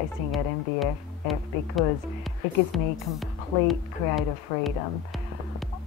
showcasing at MBFF because it gives me complete creative freedom.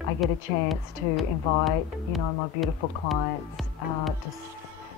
I get a chance to invite, you know, my beautiful clients uh, to,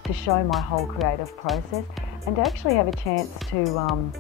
to show my whole creative process and to actually have a chance to, um,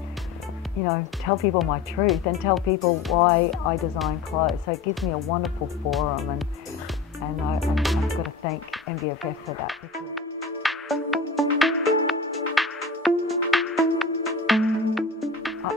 you know, tell people my truth and tell people why I design clothes. So it gives me a wonderful forum and, and I, have got to thank MBFF for that.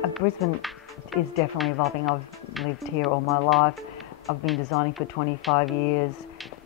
Brisbane is definitely evolving. I've lived here all my life. I've been designing for 25 years.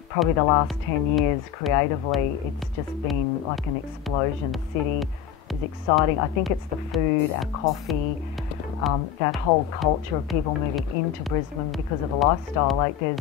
Probably the last 10 years creatively, it's just been like an explosion. The city is exciting. I think it's the food, our coffee, um, that whole culture of people moving into Brisbane because of the lifestyle. Like there's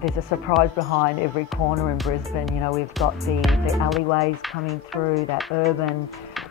there's a surprise behind every corner in Brisbane. You know, we've got the, the alleyways coming through, that urban,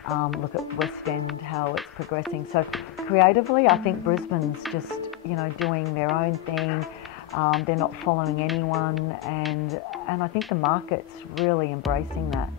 um, look at West End, how it's progressing. So creatively, I think Brisbane's just, you know, doing their own thing. Um, they're not following anyone, and and I think the market's really embracing that.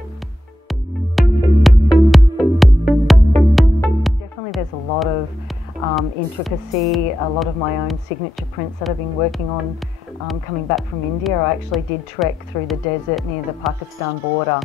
Definitely, there's a lot of um, intricacy, a lot of my own signature prints that I've been working on. Um, coming back from India, I actually did trek through the desert near the Pakistan border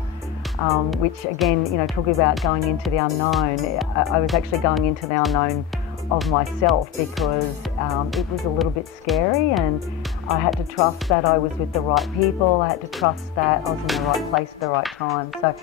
um, which again, you know, talking about going into the unknown, I was actually going into the unknown of myself because um, it was a little bit scary and I had to trust that I was with the right people, I had to trust that I was in the right place at the right time. So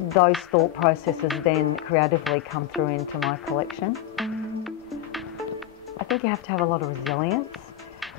those thought processes then creatively come through into my collection. I think you have to have a lot of resilience.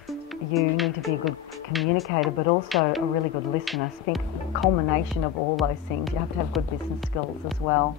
You need to be a good communicator, but also a really good listener. I think culmination of all those things, you have to have good business skills as well.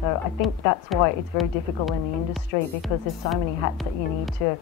So I think that's why it's very difficult in the industry because there's so many hats that you need to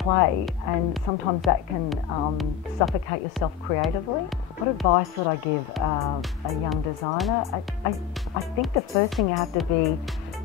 play, and sometimes that can um, suffocate yourself creatively. What advice would I give uh, a young designer? I, I, I think the first thing you have to be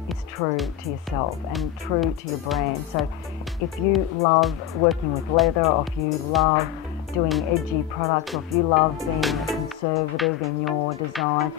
is true to yourself and true to your brand. So if you love working with leather or if you love doing edgy products or if you love being conservative in your design,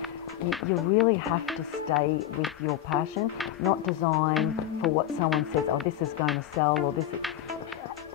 you, really have to stay with your passion, not design for what someone says, oh, this is going to sell or this is.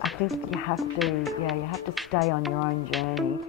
I think you have to, yeah, you have to stay on your own journey.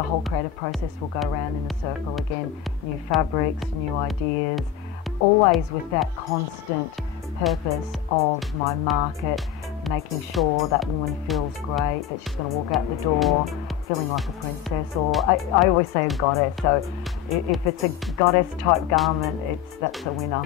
The whole creative process will go around in a circle again. New fabrics, new ideas, always with that constant purpose of my market, making sure that woman feels great, that she's going to walk out the door feeling like a princess, or I, I always say a goddess. So if it's a goddess type garment, it's that's a winner.